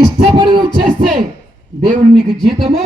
ఇష్టపడి నువ్వు చేస్తే దేవుడు నీకు జీతము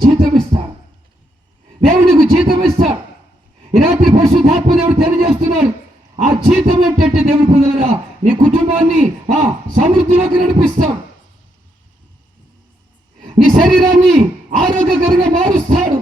జీతం ఇస్తాడు దేవుడు నీకు జీతం ఇస్తాడు రాత్రి పరిశుద్ధాత్మ దేవుడు తెలియజేస్తున్నాడు. ఆ జీతం ఏంటంటే దేవుడు పొందలరా నీ కుటుంబాన్ని ఆ సమృద్ధిలోకి నడిపిస్తాడు నీ శరీరాన్ని ఆరోగ్యకరంగా మారుస్తాడు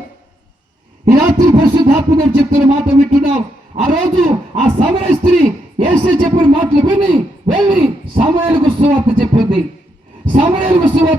ఈ రాత్రి పరిశుద్ధాత్మ దేవుడు చెప్తున్న మాట వింటున్నావు ఆ రోజు ఆ సమర స్త్రీ ఏసే చెప్పిన మాటలు విని వెళ్ళి సమయాలకు సువార్త చెప్పింది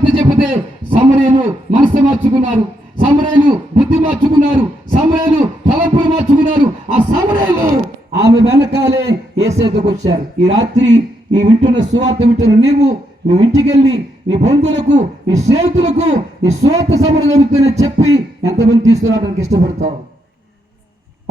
సమరయులకు సువార్త చెప్పితే సమరయులు మనసు మార్చుకున్నారు. సమరయులు బుద్ధి మార్చుకున్నారు. సమరయులు తలపులు మార్చుకున్నారు. ఆ సమరయులు ఆమె వెనకాలే ఏసేతకు వచ్చారు. ఈ రాత్రి ఈ వింటున్న సువార్త వింటున్న నీవు నువ్వు ఇంటికి వెళ్ళి నీ బంధువులకు నీ స్నేహితులకు నీ సువార్త సమరం జరుగుతుందని చెప్పి ఎంతమంది తీసుకురావడానికి ఇష్టపడతావు?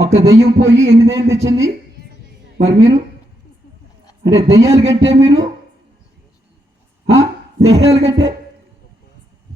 ఒక్క దెయ్యం పోయి ఎన్ని దెయ్యం తెచ్చింది? మరి మీరు? అంటే దెయ్యాలు కంటే మీరు? దెయ్యాలు కంటే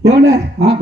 ఏమన్నా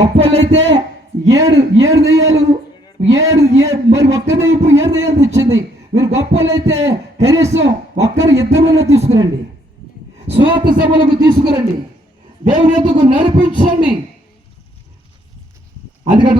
గొప్పల అయితే ఏడు ఏడు దయ్యాలు ఏడు ఏ- మరి ఒక్క దయ్యపు ఏడు దయ్యాలు తెచ్చింది. మీరు గొప్పలైతే కనీసం ఒక్కరు ఇద్దరులో తీసుకురండి. స్వార్థ సభలకు తీసుకురండి. దేవుని ఎద్దుకు నడిపించండి.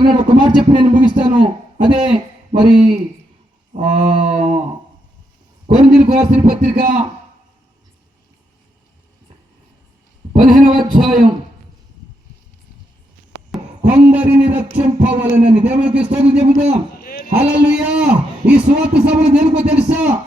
నేను ఒక మాట చెప్పి నేను ముగిస్తాను. అదే మరి కొన్ని రాసిన పత్రిక పదిహేనవ అధ్యాయం. కొందరిని రక్షింపవలనని దేవునికి స్తోత్రం చెబుతాం. ఈ స్వార్థ సభలు దేనికో తెలుసా?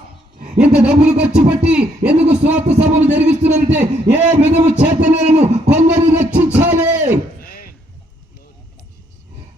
ఇంత డబ్బులు ఖర్చు పెట్టి ఎందుకు స్వార్థ సభలు జరిగిస్తున్నారంటే ఏ విధము చేతనను కొందరిని రక్షించాలి.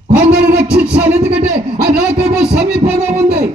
కొందరిని రక్షించాలి. ఎందుకంటే ఆయన రాకడ సమీపంగా ఉంది.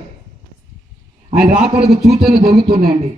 ఆయన రాకడకు సూచనలు జరుగుతున్నాయండి.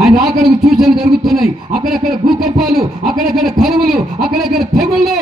ఆయన రాకడకు సూచనలు జరుగుతున్నాయి. అక్కడక్కడ భూకంపాలు అక్కడక్కడ కరువులు అక్కడక్కడ తెగుళ్ళు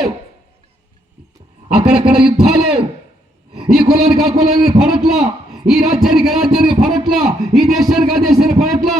అక్కడక్కడ యుద్ధాలు. ఈ కులానికి ఆ కులానికి పడట్ల. ఈ రాజ్యానికి రాజ్యానికి పడట్ల. ఈ దేశానికి ఆ దేశానికి పడట్ల.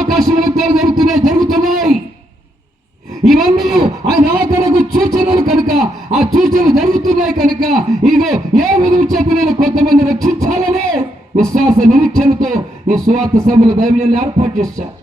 ఆకాశంలో యుద్ధాలు జరుగుతున్నాయి జరుగుతున్నాయి. ఇవన్నీ ఆయన ఆకడకు సూచనలు కనుక ఆ సూచనలు జరుగుతున్నాయి కనుక ఇగో ఏ విధం చెప్పి నేను కొంతమంది రక్షించాలనే విశ్వాస నిరీక్షణతో ఈ సువార్త సభలు దైవ్యాన్ని ఏర్పాటు చేశారు.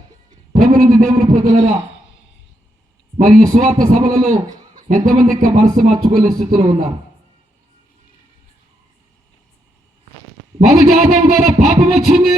ప్రభునంది దేవుని ప్రజలరా మరి ఈ సువార్త సభలలో ఎంతమంది ఇంకా మనసు మార్చుకోలే స్థితిలో ఉన్నారు? మొదటి ఆదము ద్వారా పాపం వచ్చింది.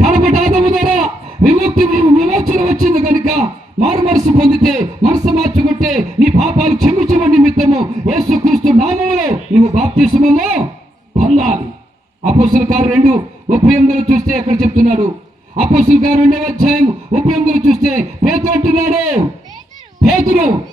కడపటి ఆదము ద్వారా విముక్తి విమోచన వచ్చింది కనుక మారు మనసు పొందితే మనసు మార్చుకుంటే నీ పాపాలు క్షమించడం నిమిత్తము యేసుక్రీస్తు నామంలో నువ్వు బాప్తిసమము పొందాలి. అపోస్తుల కారు రెండు ముప్పై ఎనిమిదిలో చూస్తే ఎక్కడ చెప్తున్నాడు అపస్సు గారు రెండవ అధ్యాయం చూస్తే పేతురు అంటున్నాడు. పేతురు.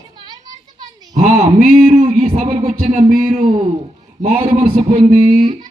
మీరు ఈ సభలకు వచ్చిన మీరు మారు మనసు పొంది.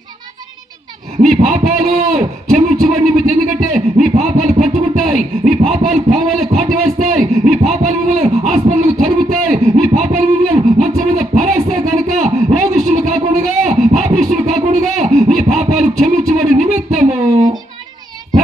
మీ పాపాలు క్షమించబడి మీకు ఎందుకంటే మీ పాపాలు పట్టుకుంటాయి. మీ పాపాలు పావాలు కాటి వేస్తాయి. మీ పాపాలు మిమ్మల్ని హాస్పిటల్కి తరుగుతాయి మీ పాపాలు మిమ్మల్ని మంచం మీద పరేస్తాయి కనుక రోగిష్ఠులు కాకుండా పాపిష్ఠులు కాకుండా మీ పాపాలు క్షమించబడి నిమిత్తము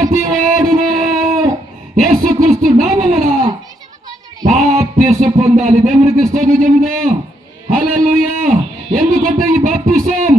ప్రతి వాడును. యేసుక్రీస్తు నామమున బాప్తీసం పొందాలి. దేవునికి స్తోత్రం చెబుదాం. హల్లెలూయా. ఎందుకంటే ఈ బాప్తీసం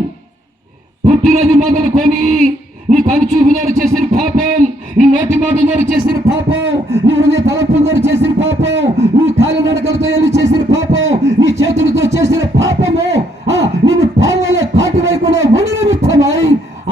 పుట్టినది మొదలుకొని నీ కనుచూపు ద్వారా చేసిన పాపం నీ నోటి మాట ద్వారా చేసిన పాపం నీ హృదయ తలపు ద్వారా చేసిన పాపం నీ కాలి నడకలతో వెళ్ళి చేసిన పాపం నీ చేతులతో చేసిన పాపము ఆ నిన్ను పాపాల కాటి వేయకుండా ఉండి నిమిత్తమై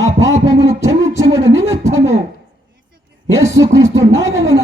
ఆ పాపమును క్షమించబడి నిమిత్తము యేసుక్రీస్తు నామమున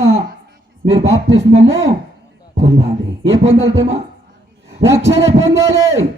మీరు బాప్తిస్మము పొందాలి. ఏ పొందాలటమా రక్షణ పొందాలి.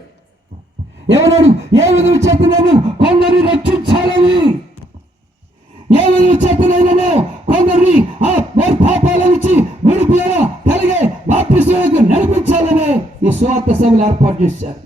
ఎవరు ఏ విధం చేతనైనా కొందరిని రక్షించాలని ఏ విధం చెప్పినైనా కొందరిని ఆ వారి పాపాల నుంచి విడిపోయేలా కలిగే బాప్తిస్మకు నడిపించాలని ఈ స్వార్థ సభలు ఏర్పాటు చేశారు.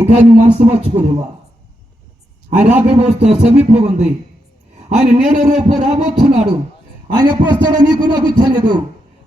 ఇంకా నువ్వు మనసు మార్చుకునేవా? ఆయన రాకపోతే సమీపం ఉంది. ఆయన నేడు రేపు రాబోతున్నాడు. ఆయన ఎప్పుడు వస్తాడో నీకు నాకు తెలియదు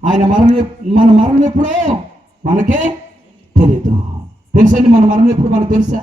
ఆయన మరణం మన మరణం ఎప్పుడో మనకే తెలియదు తెలుసండి మన మరణం ఎప్పుడు మనకు తెలుసా?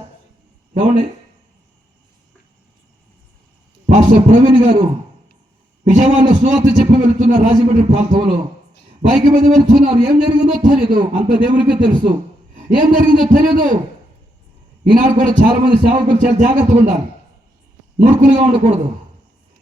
ఏమండి పాస్టర్ ప్రవీణ్ గారు విజయవాడలో సువార్త చెప్పి వెళుతున్నారు రాజమండ్రి ప్రాంతంలో బైక్ మీద వెళ్తున్నారు. ఏం జరిగిందో తెలియదు అంత దేవునికే తెలుసు. ఏం జరిగిందో తెలియదు ఈనాడు కూడా చాలా మంది సేవకులు చాలా జాగ్రత్తగా ఉండాలి. మూర్ఖులుగా ఉండకూడదు.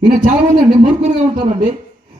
ఈయన చాలా మంది అండి మూర్ఖులుగా ఉంటారండి.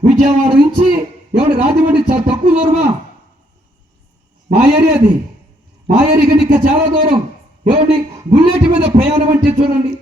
విజయవాడ నుంచి ఎవరి రాజమండ్రి చాలా తక్కువ దూరమా? మా ఏరియాది. మా ఏరియాకి ఇంకా చాలా దూరం. ఏమండి బుల్లెట్ మీద ప్రయాణం అంటే చూడండి.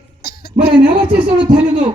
మరి ఆయన ఎలా చేశాడో తెలీదు.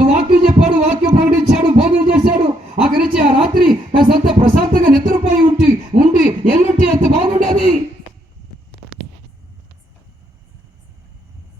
వాక్యం చెప్పాడు వాక్యం ప్రకటించాడు బోధన చేశాడు. అక్కడి నుంచి ఆ రాత్రి కాస్తంత ప్రశాంతంగా నిద్రపోయి ఉండి ఉండి ఎల్లుంటి ఎంత బాగుండేది.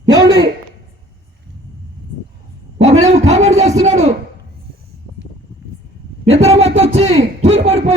ఏమండి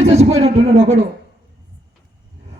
చచ్చిపోయినట్టున్నాడు ఒకడు.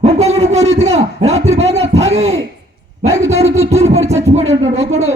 ఇంకొకడు ఇంకో రీతిగా రాత్రి బాగా తాగి బైక్ తోడుతూ తూరు చచ్చిపోయి ఉంటాడు ఒకడు.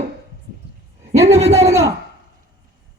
ఎన్ని విధాలుగా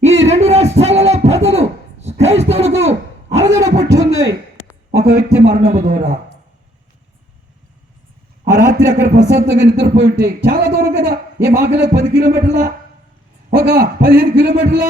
ఈ రెండు రాష్ట్రాలలో ప్రజలు క్రైస్తవులకు అలజడ పుట్టింది ఒక వ్యక్తి మరణము ద్వారా. ఆ రాత్రి అక్కడ ప్రశాంతంగా నిద్రపోయి ఉంటే చాలా దూరం కదా. ఈ మాకలో పది కిలోమీటర్ల? ఒక పదిహేను కిలోమీటర్ల?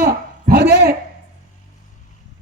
అదే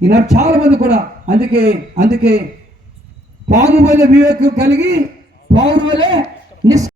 ఈనాడు చాలా మంది కూడా అందుకే అందుకే పాము వలె వివేకం కలిగి పావురు వలె నిష్క